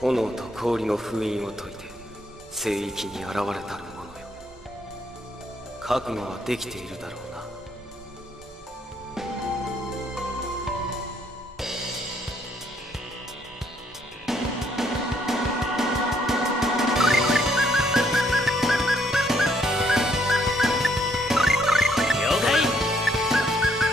炎と氷の封印を解いて聖域に現れたる者よ。覚悟はできているだろうな。